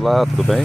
Olá, tudo bem?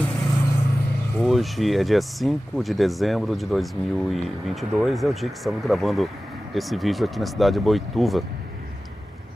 Hoje é dia 5 de dezembro de 2022, é o dia que estamos gravando esse vídeo aqui na cidade de Boituva.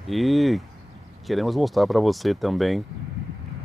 E queremos mostrar para você também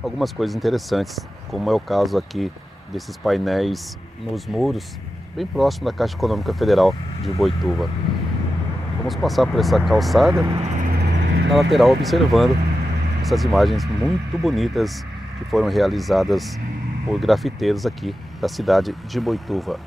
algumas coisas interessantes, como é o caso aqui desses painéis nos muros, bem próximo da Caixa Econômica Federal de Boituva. Vamos passar por essa calçada, na lateral observando essas imagens muito bonitas que foram realizadas por grafiteiros aqui da cidade de Boituva.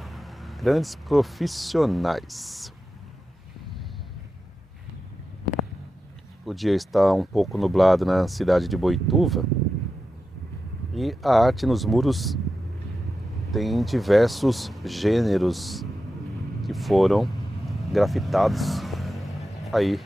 Grandes profissionais. O dia está um pouco nublado na cidade de Boituva e a arte nos muros tem diversos gêneros que foram grafitados aí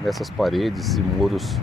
nessas paredes e muros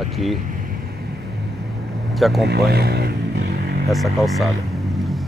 aqui que acompanham essa calçada.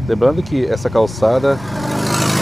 Lembrando que essa calçada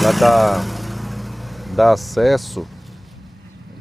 ela dá, dá acesso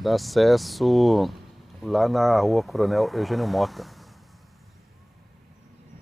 dá acesso lá na rua Coronel Eugênio Mota.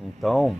Então,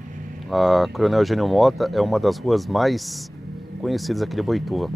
a Coronel Eugênio Mota é uma das ruas mais conhecidas aqui de Boituva.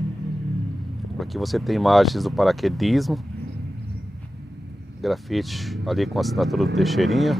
Aqui você tem imagens do paraquedismo, grafite ali com a assinatura do Teixeirinha,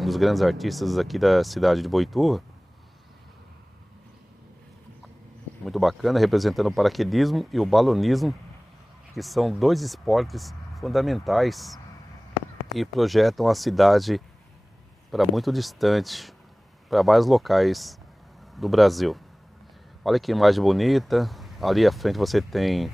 um dos grandes artistas aqui da cidade de Boituva. Muito bacana, representando o paraquedismo e o balonismo, que são dois esportes fundamentais e projetam a cidade para muito distante, para vários locais do Brasil. Olha que imagem bonita. Ali à frente você tem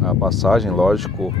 a passagem, lógico,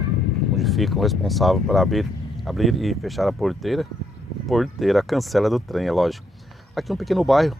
onde fica o responsável para abrir abrir e fechar a porteira. Porteira, cancela do trem, é lógico. Aqui um pequeno bairro.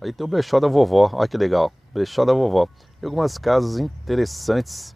Aí tem o brechó da vovó, olha que legal. Brechó da vovó. E algumas casas interessantes.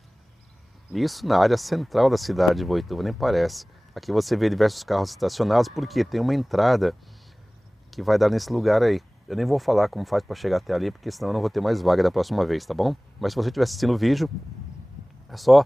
Isso na área central da cidade de Boituva, nem parece. Aqui você vê diversos carros estacionados, porque tem uma entrada que vai dar nesse lugar aí. Eu nem vou falar como faz para chegar até ali, porque senão eu não vou ter mais vaga da próxima vez, tá bom? Mas se você estiver assistindo o vídeo, é só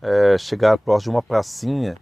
é, chegar próximo de uma pracinha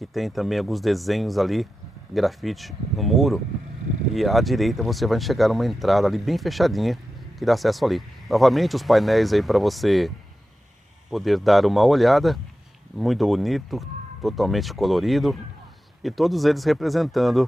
que tem também alguns desenhos ali, grafite no muro. E à direita você vai chegar uma entrada ali bem fechadinha que dá acesso ali. Novamente os painéis aí para você poder dar uma olhada, muito bonito, totalmente colorido e todos eles representando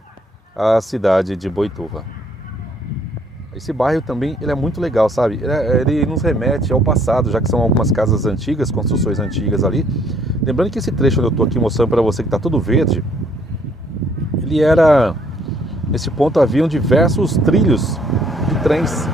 a cidade de Boituva. Esse bairro também ele é muito legal, sabe? Ele, é, ele nos remete ao passado, já que são algumas casas antigas, construções antigas ali, Lembrando que esse trecho onde eu estou aqui mostrando para você que está tudo verde, ele era. Nesse ponto haviam diversos trilhos de trens,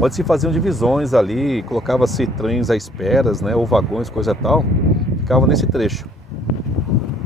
onde se faziam divisões ali, colocava-se trens à esperas, né, ou vagões, coisa tal, ficava nesse trecho.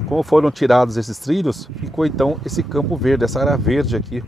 Como foram tirados esses trilhos, ficou então esse campo verde, essa área verde aqui.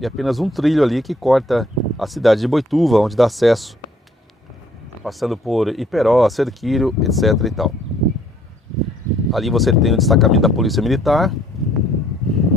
E apenas um trilho ali que corta a cidade de Boituva, onde dá acesso, passando por Iperó, Cerquírio, etc e tal. Ali você tem o destacamento da Polícia Militar,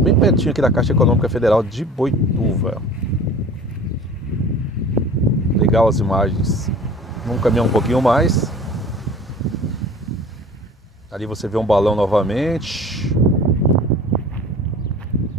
bem pertinho aqui da Caixa Econômica Federal de Boituva. Legal as imagens. Vamos caminhar um pouquinho mais. Ali você vê um balão novamente.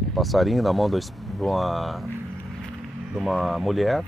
Um passarinho na mão de uma, de uma mulher.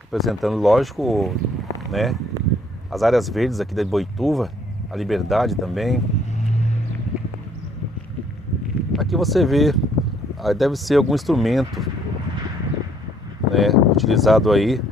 Representando, lógico, né, as áreas verdes aqui da Boituva a liberdade também. Aqui você vê, ah, deve ser algum instrumento né, utilizado aí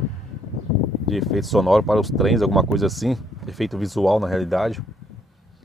de efeito sonoro para os trens, alguma coisa assim, efeito visual na realidade,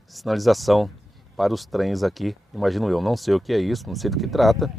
sinalização para os trens aqui, imagino eu, não sei o que é isso, não sei do que trata,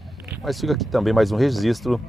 mas fica aqui também mais um registro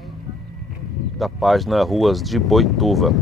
da página Ruas de Boituva.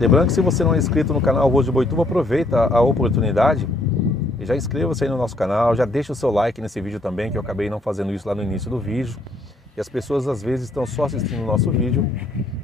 Lembrando que se você não é inscrito no canal Ruas de Boituva, aproveita a oportunidade e já inscreva-se aí no nosso canal, já deixa o seu like nesse vídeo também, que eu acabei não fazendo isso lá no início do vídeo. E as pessoas às vezes estão só assistindo o nosso vídeo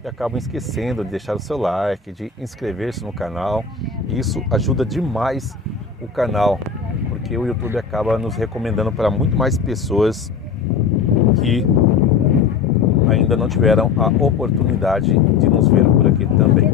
e acabam esquecendo de deixar o seu like, de inscrever-se no canal. E isso ajuda demais o canal, porque o YouTube acaba nos recomendando para muito mais pessoas que ainda não tiveram a oportunidade de nos ver por aqui também.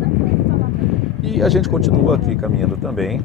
E a gente continua aqui caminhando também.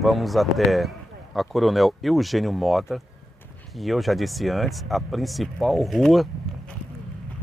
Vamos até a Coronel Eugênio Mota, que eu já disse antes, a principal rua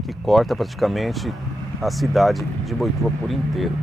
que corta praticamente a cidade de Boituva por inteiro.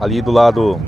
Ali do lado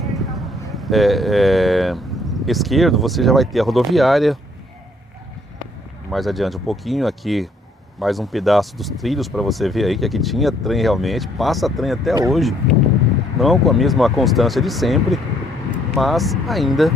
é, é, esquerdo você já vai ter a rodoviária. Mais adiante um pouquinho, aqui mais um pedaço dos trilhos para você ver aí que aqui tinha trem realmente, passa trem até hoje, não com a mesma constância de sempre, mas ainda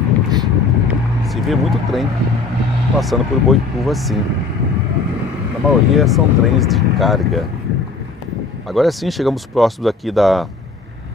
se vê muito trem passando por Boituva sim. A maioria são trens de carga. Agora sim, chegamos próximos aqui da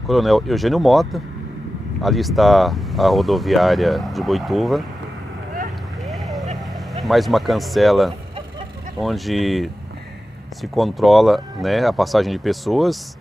Coronel Eugênio Mota. Ali está a rodoviária de Boituva. Mais uma cancela onde se controla né, a passagem de pessoas,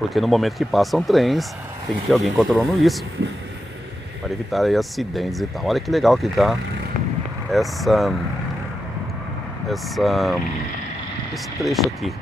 porque no momento que passam trens, tem que ter alguém controlando isso para evitar aí acidentes e tal. Olha que legal que está essa essa esse trecho aqui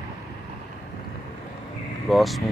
próximo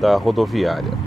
da rodoviária.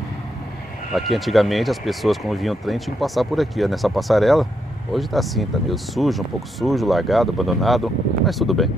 Aqui antigamente as pessoas quando vinham trem tinham que passar por aqui, ó, nessa passarela. Hoje está assim, está meio sujo, um pouco sujo, largado, abandonado, mas tudo bem.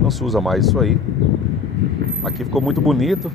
Não se usa mais isso aí. Aqui ficou muito bonito.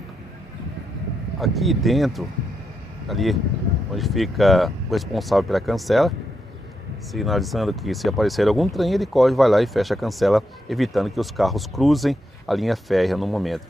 Aqui dentro, ali onde fica o responsável pela cancela, sinalizando que se aparecer algum trem, ele corre, vai lá e fecha a cancela, evitando que os carros cruzem a linha férrea no momento.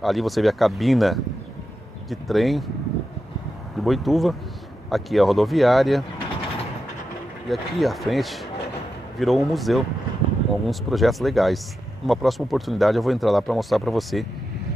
Ali você vê a cabina de trem de Boituva, aqui a rodoviária e aqui à frente virou um museu com alguns projetos legais. Numa próxima oportunidade eu vou entrar lá para mostrar para você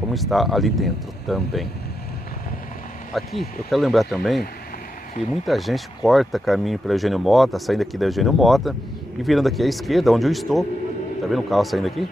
como está ali dentro também. Aqui eu quero lembrar também que muita gente corta caminho pela Eugênio Mota, saindo aqui da Eugênio Mota e virando aqui à esquerda, onde eu estou. Tá vendo o carro saindo aqui?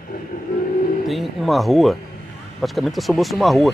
Tem uma rua, praticamente como se uma rua.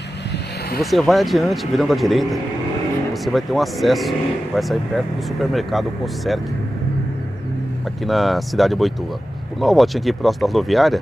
E você vai adiante, virando à direita, você vai ter um acesso, vai sair perto do supermercado Concerc, aqui na cidade de Boituva. Vou dar uma voltinha aqui próximo da rodoviária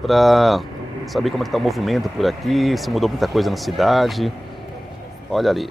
para saber como é está o movimento por aqui, se mudou muita coisa na cidade. Olha ali.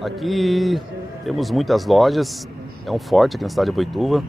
Aqui temos muitas lojas, é um forte aqui na cidade de Boituva.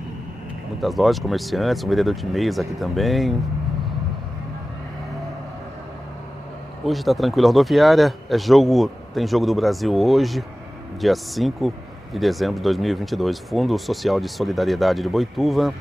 Muitas lojas, comerciantes, um vendedor de meios aqui também. Hoje está tranquilo a rodoviária, é jogo, tem jogo do Brasil hoje, dia 5 de dezembro de 2022, Fundo Social de Solidariedade de Boituva.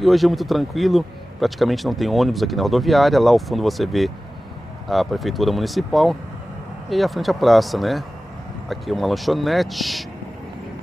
E hoje é muito tranquilo, praticamente não tem ônibus aqui na rodoviária, lá ao fundo você vê a prefeitura municipal e à frente a praça, né? Aqui uma lanchonete,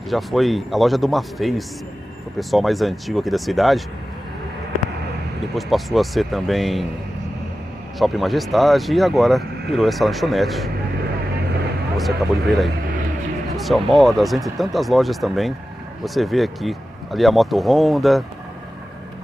que já foi a loja do Mafez, o pessoal mais antigo aqui da cidade. Depois passou a ser também Shopping Majestade e agora virou essa lanchonete que você acabou de ver aí. Social Modas, entre tantas lojas também, você vê aqui, ali a Moto Honda,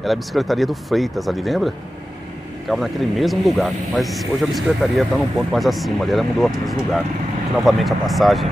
era a bicicletaria do Freitas ali, lembra? ficava naquele mesmo lugar. Mas hoje a bicicletaria está num ponto mais acima, ali ela mudou apenas de lugar. Aqui, novamente a passagem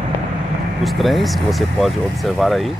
dos trens, que você pode observar aí.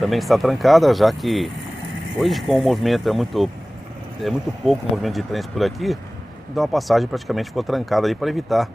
Também está trancada, já que hoje com o movimento é muito, é muito pouco o movimento de trens por aqui, então a passagem praticamente ficou trancada ali para evitar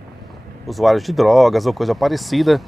usuários de drogas ou coisa parecida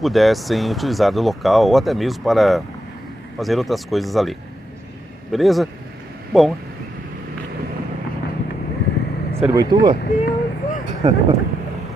pudessem utilizar do local ou até mesmo para fazer outras coisas ali. Beleza? Bom, você é?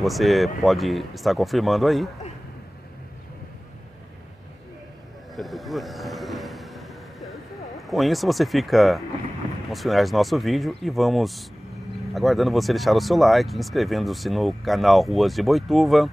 Você pode estar confirmando aí. É? Com isso você fica nos finais do nosso vídeo e vamos aguardando você deixar o seu like, inscrevendo-se no canal Ruas de Boituva.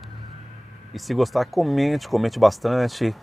E se gostar, comente, comente bastante.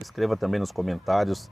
Escreva também nos comentários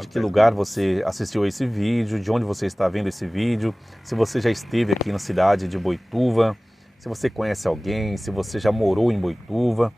de que lugar você assistiu esse vídeo, de onde você está vendo esse vídeo, se você já esteve aqui na cidade de Boituva, se você conhece alguém, se você já morou em Boituva.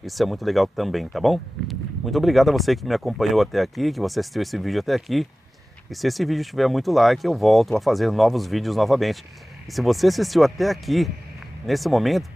Isso é muito legal também, tá bom? Muito obrigado a você que me acompanhou até aqui, que você assistiu esse vídeo até aqui. E se esse vídeo tiver muito like, eu volto a fazer novos vídeos novamente. E se você assistiu até aqui, nesse momento,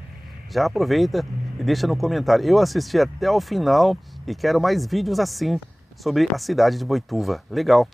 já aproveita e deixa no comentário. Eu assisti até o final e quero mais vídeos assim sobre a cidade de Boituva. Legal.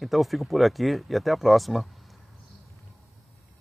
Então eu fico por aqui e até a próxima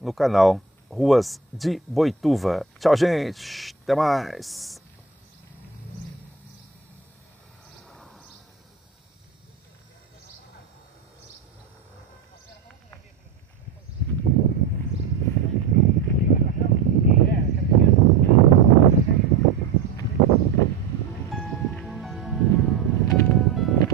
no canal ruas de Boituva. Tchau, gente. Até mais.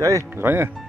E aí, joinha?